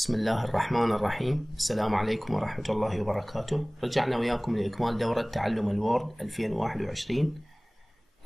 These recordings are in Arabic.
بسم الله الرحمن الرحيم السلام عليكم ورحمة الله وبركاته رجعنا وياكم لإكمال دورة تعلم ال Word 2021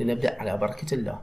لنبدأ على بركة الله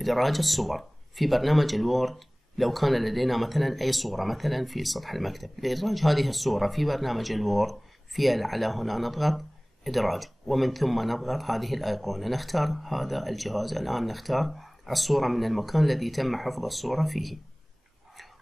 إدراج الصور في برنامج ال Word لو كان لدينا مثلا أي صورة مثلا في سطح المكتب لإدراج هذه الصورة في برنامج ال Word في الأعلى هنا نضغط إدراج ومن ثم نضغط هذه الأيقونة نختار هذا الجهاز الآن نختار الصورة من المكان الذي تم حفظ الصورة فيه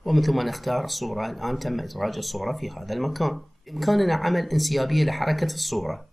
ومن ثم نختار الصورة. الآن تم إدراج الصورة في هذا المكان. بإمكاننا عمل انسيابية لحركة الصورة.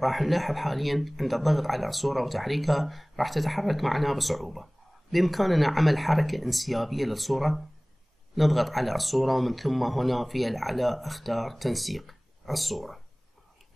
راح نلاحظ حاليا عند الضغط على الصورة وتحريكها راح تتحرك معنا بصعوبة. بإمكاننا عمل حركة انسيابية للصورة. نضغط على الصورة ومن ثم هنا في الأعلى أختار تنسيق الصورة.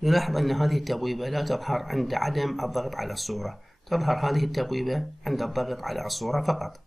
نلاحظ أن هذه التبويبة لا تظهر عند عدم الضغط على الصورة. تظهر هذه التبويبة عند الضغط على الصورة فقط.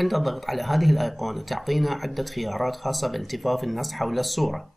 عند الضغط على هذه الأيقونة تعطينا عدة خيارات خاصة بالتفاف النص حول الصورة.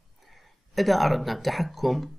إذا أردنا التحكم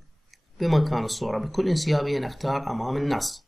بمكان الصورة بكل انسيابية نختار أمام النص.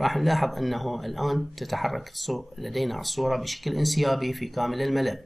راح نلاحظ أنه الآن تتحرك لدينا الصورة بشكل انسيابي في كامل الملف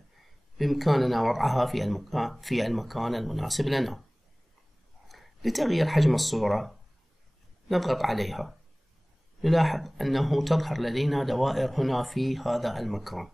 بإمكاننا وضعها في المكان, في المكان المناسب لنا. لتغيير حجم الصورة نضغط عليها. نلاحظ أنه تظهر لدينا دوائر هنا في هذا المكان.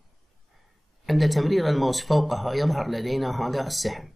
عند تمرير الماوس فوقها يظهر لدينا هذا السهم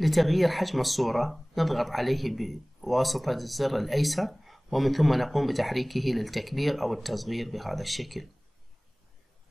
لتغيير حجم الصورة نضغط عليه بواسطة الزر الأيسر ومن ثم نقوم بتحريكه للتكبير أو التصغير بهذا الشكل.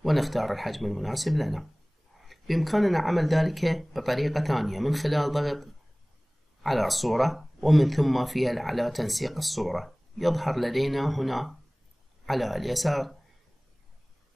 ونختار الحجم المناسب لنا. بإمكاننا عمل ذلك بطريقة ثانية من خلال ضغط على الصورة ومن ثم في على تنسيق الصورة. يظهر لدينا هنا على اليسار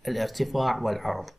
الارتفاع والعرض.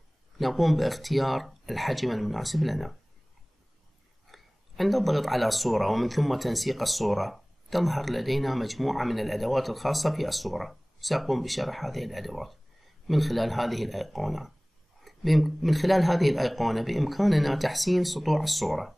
نقوم باختيار الحجم المناسب لنا. عند الضغط على الصورة ومن ثم تنسيق الصورة تظهر لدينا مجموعة من الأدوات الخاصة في الصورة. سأقوم بشرح هذه الأدوات. من خلال هذه الأيقونة. من خلال هذه الأيقونة بإمكاننا تحسين سطوع الصورة.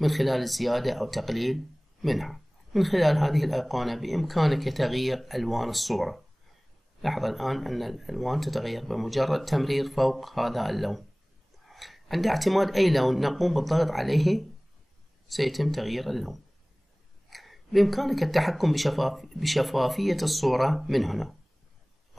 من خلال الزيادة أو تقليل منها. من خلال هذه الأيقونة بإمكانك تغيير ألوان الصورة. لاحظ الآن أن الألوان تتغير بمجرد تمرير فوق هذا اللون. عند اعتماد أي لون نقوم بالضغط عليه سيتم تغيير اللون. بإمكانك التحكم بشفاف بشفافية الصورة من هنا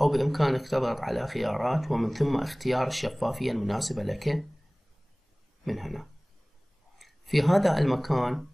أو بإمكانك تضغط على خيارات ومن ثم اختيار الشفافية المناسبة لك من هنا. في هذا المكان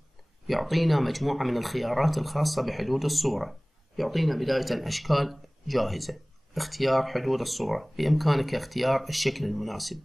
يعطينا مجموعة من الخيارات الخاصة بحدود الصورة. يعطينا بداية أشكال جاهزة اختيار حدود الصورة. بإمكانك اختيار الشكل المناسب.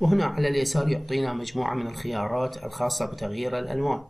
وهنا على اليسار يعطينا مجموعة من الخيارات الخاصة بتغيير الألوان.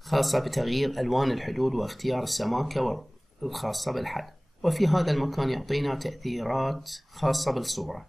خاصة بتغيير ألوان الحدود واختيار السماكة الخاصة بالحد. وفي هذا المكان يعطينا تأثيرات خاصة بالصورة.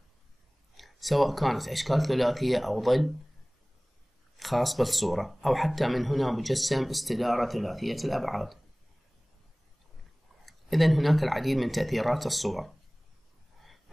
سواء كانت أشكال ثلاثية أو ظل خاص بالصورة أو حتى من هنا مجسم استدارة ثلاثية الأبعاد. إذا هناك العديد من تأثيرات الصور.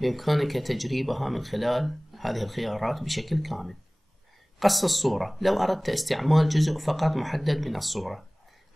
بإمكانك تجريبها من خلال هذه الخيارات بشكل كامل. قص الصورة. لو أردت استعمال جزء فقط محدد من الصورة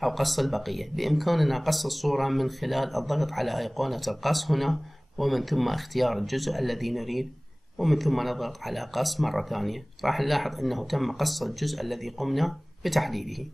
أو قص البقية بإمكاننا قص الصورة من خلال الضغط على أيقونة القص هنا ومن ثم اختيار الجزء الذي نريد ومن ثم نضغط على قص مرة ثانية. راح نلاحظ أنه تم قص الجزء الذي قمنا بتحديده.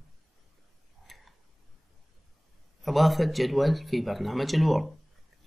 إضافة جدول في برنامج الوورد.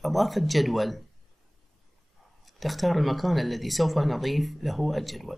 إضافة جدول. تختار المكان الذي سوف نضيف له الجدول.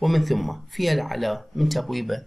ومن ثم في الأعلى من تبويبة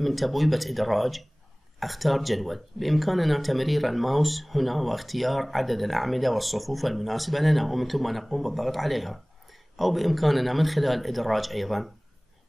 من تبويبة إدراج أختار جدول. بإمكاننا تمرير الماوس هنا واختيار عدد الأعمدة والصفوف المناسبة لنا ومن ثم نقوم بالضغط عليها. أو بإمكاننا من خلال إدراج أيضا.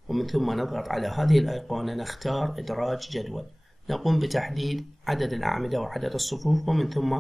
ومن ثم نضغط على هذه الأيقونة نختار إدراج جدول. نقوم بتحديد عدد الأعمدة وعدد الصفوف ومن ثم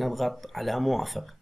نضغط على موافق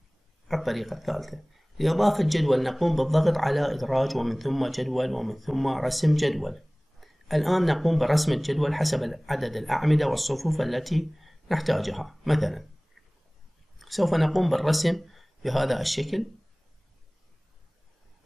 الطريقة الثالثة. لإضافة جدول نقوم بالضغط على إدراج ومن ثم جدول ومن ثم رسم جدول. الآن نقوم برسم الجدول حسب عدد الأعمدة والصفوف التي نحتاجها. مثلا سوف نقوم بالرسم بهذا الشكل.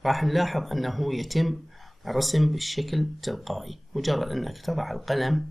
راح نلاحظ أنه يتم الرسم بالشكل تلقائي مجرد أنك تضع القلم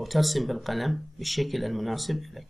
أو ترسم بالقلم بالشكل المناسب لك.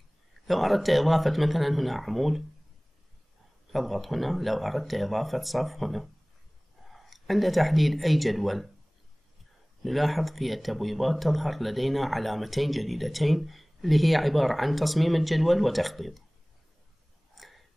لو أردت إضافة مثلا هنا عمود تضغط هنا. لو أردت إضافة صف هنا. عند تحديد أي جدول نلاحظ في التبويبات تظهر لدينا علامتين جديدتين اللي هي عبارة عن تصميم الجدول وتخطيط.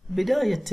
بداية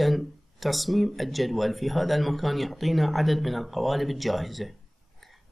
تصميم الجدول في هذا المكان يعطينا عدد من القوالب الجاهزة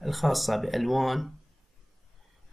الخاصة بألوان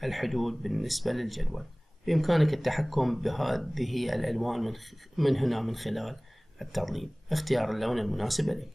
الحدود بالنسبة للجدول. بإمكانك التحكم بهذه الألوان من هنا من خلال التظليل اختيار اللون المناسب لك.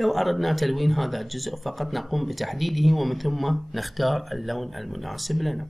لو أردنا تلوين هذا الجزء فقط نقوم بتحديده ومن ثم نختار اللون المناسب لنا.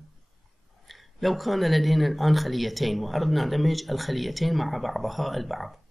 لو كان لدينا الآن خليتين وأردنا دمج الخليتين مع بعضها البعض.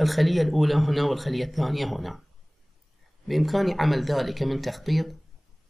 الخلية الأولى هنا والخلية الثانية هنا. بإمكاني عمل ذلك من تخطيط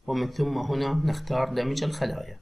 ومن ثم هنا نختار دمج الخلايا.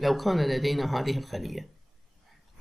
لو كان لدينا هذه الخلية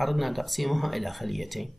أردنا تقسيمها إلى خليتين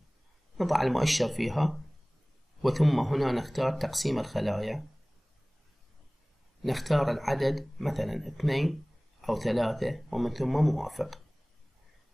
نضع المؤشر فيها وثم هنا نختار تقسيم الخلايا. نختار العدد مثلا اثنين أو ثلاثة ومن ثم موافق.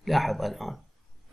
لاحظ الآن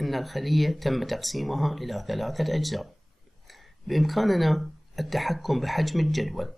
أن الخلية تم تقسيمها إلى ثلاثة أجزاء. بإمكاننا التحكم بحجم الجدول.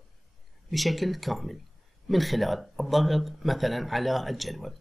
بشكل كامل. من خلال الضغط مثلا على الجدول.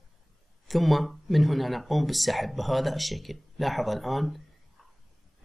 ثم من هنا نقوم بالسحب بهذا الشكل. لاحظ الآن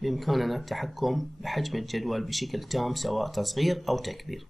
بإمكاننا التحكم بحجم الجدول بشكل تام سواء تصغير أو تكبير.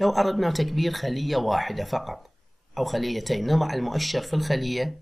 لو أردنا تكبير خلية واحدة فقط أو خليتين نضع المؤشر في الخلية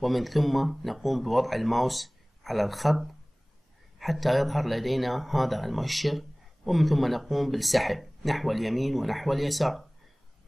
ومن ثم نقوم بوضع الماوس على الخط حتى يظهر لدينا هذا المؤشر ومن ثم نقوم بالسحب. نحو اليمين ونحو اليسار.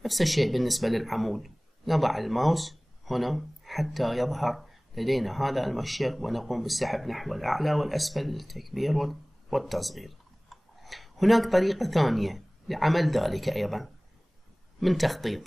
نفس الشيء بالنسبة للعمود. نضع الماوس هنا حتى يظهر لدينا هذا المؤشر ونقوم بالسحب نحو الأعلى والأسفل للتكبير والتصغير. هناك طريقة ثانية لعمل ذلك أيضا. من تخطيط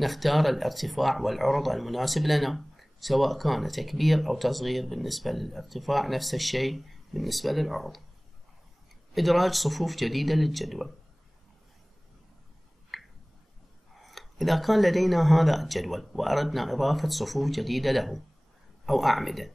نختار الارتفاع والعرض المناسب لنا سواء كان تكبير أو تصغير بالنسبة للارتفاع نفس الشيء بالنسبة للعرض. إدراج صفوف جديدة للجدول. إذا كان لدينا هذا الجدول وأردنا إضافة صفوف جديدة له أو أعمدة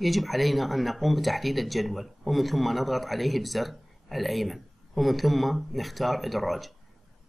يجب علينا أن نقوم بتحديد الجدول ومن ثم نضغط عليه بزر الأيمن ومن ثم نختار إدراج.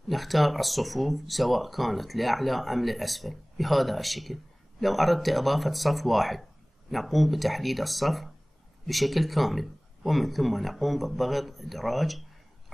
نختار الصفوف سواء كانت لأعلى أم للأسفل بهذا الشكل لو أردت إضافة صف واحد نقوم بتحديد الصف بشكل كامل ومن ثم نقوم بالضغط إدراج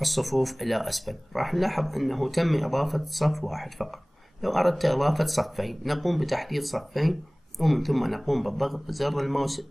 الصفوف إلى أسفل. راح نلاحظ أنه تم إضافة صف واحد فقط. لو أردت إضافة صفين نقوم بتحديد صفين ومن ثم نقوم بالضغط بزر الماوس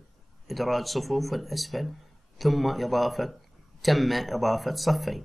إدراج صفوف الأسفل ثم إضافة تم إضافة صفين.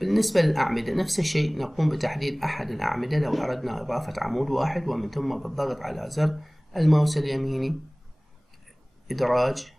بالنسبة للأعمدة نفس الشيء نقوم بتحديد أحد الأعمدة لو أردنا إضافة عمود واحد ومن ثم بالضغط على زر الماوس اليميني إدراج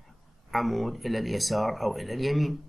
عمود إلى اليسار أو إلى اليمين.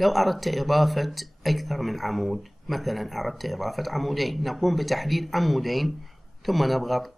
لو أردت إضافة أكثر من عمود مثلا أردت إضافة عمودين نقوم بتحديد عمودين ثم نضغط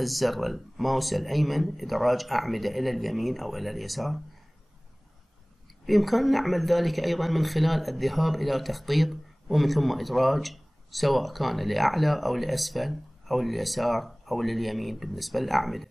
الزر الماوس الأيمن إدراج أعمدة إلى اليمين أو إلى اليسار. بإمكاننا نعمل ذلك أيضا من خلال الذهاب إلى تخطيط ومن ثم إدراج سواء كان لأعلى أو لأسفل أو لليسار أو لليمين بالنسبة للأعمدة.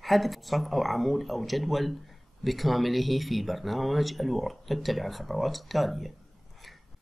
حذف صف أو عمود أو جدول بكامله في برنامج الوورد تتبع الخطوات التالية.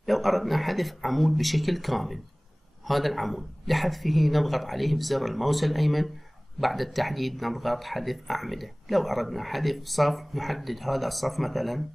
لو أردنا حذف عمود بشكل كامل هذا العمود لحذفه نضغط عليه بزر الماوس الأيمن بعد التحديد نضغط حذف أعمدة. لو أردنا حذف صف نحدد هذا الصف مثلا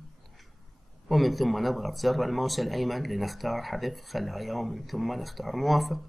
ومن ثم نضغط زر الماوس الأيمن لنختار حذف خلايا ومن ثم نختار موافق.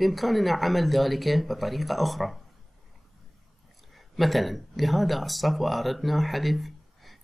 بإمكاننا عمل ذلك بطريقة أخرى. مثلا لهذا الصف وأردنا حذف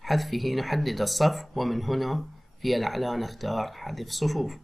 حذفه نحدد الصف ومن هنا في الأعلى نختار حذف صفوف.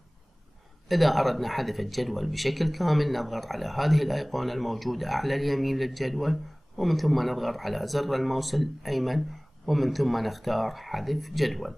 إذا أردنا حذف الجدول بشكل كامل نضغط على هذه الأيقونة الموجودة أعلى اليمين للجدول ومن ثم نضغط على زر الماوس الأيمن ومن ثم نختار حذف جدول.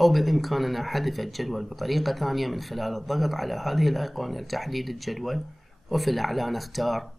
أو بإمكاننا حذف الجدول بطريقة ثانية من خلال الضغط على هذه الأيقونة لتحديد الجدول وفي الأعلى نختار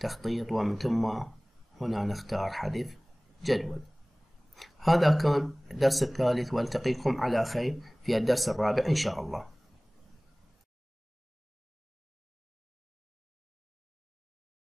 تخطيط ومن ثم هنا نختار حذف جدول. هذا كان الدرس الثالث والتقيكم على خير في الدرس الرابع إن شاء الله.